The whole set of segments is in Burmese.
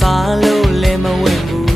စားလို့လည်းမဝင်ဘူး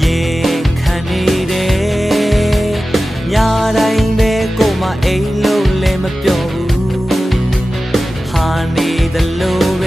ရင်ခံနေတယ်ညတိုင်းပဲကိုမအိမ်လို့လည်းမပြောဘူးဟာနေတယ်လို့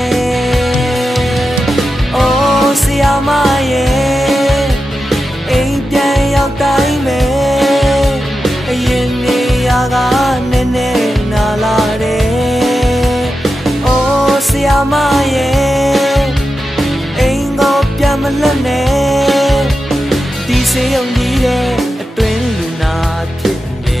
စေယုံကြီးတဲ့အတွင်းလူနာဖြစ်နေ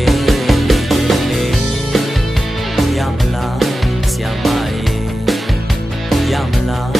နေရမလားဆရာမရဲ့ရမလား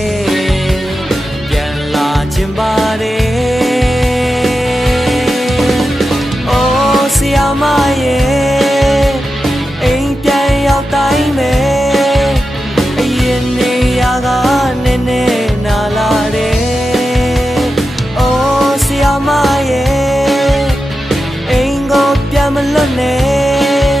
မလွတ်နဲ့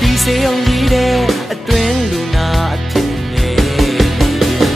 ဒီစေုံကြီးတဲ့အတွင်းလူနာအဖြစ်နေ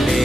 နေ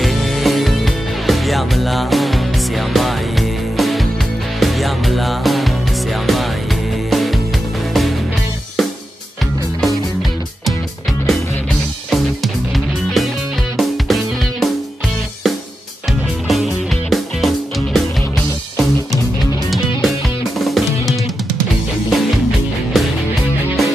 ရမလား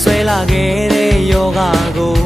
ဆွဲလာခဲ့တဲ့ယောဂကို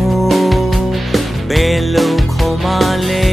ဘယ်လိုခေါ်မှလဲ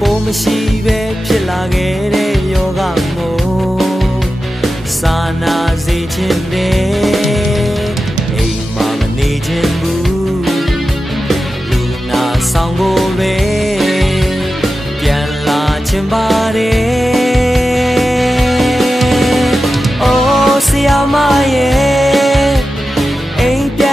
ပိုးမရှိပဲဖြစ်လာခဲ့တဲ့ယောဂမို့စာနာစေခြင်းတဲ့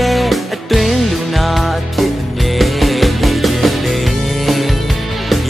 ယုံကြီးတဲ့အတွင်းလူနာဖြစ်နေနေခြင်းလေ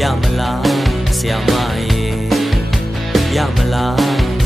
ရမလားဆရာမရဲ့ရမလား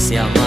ဆရာမ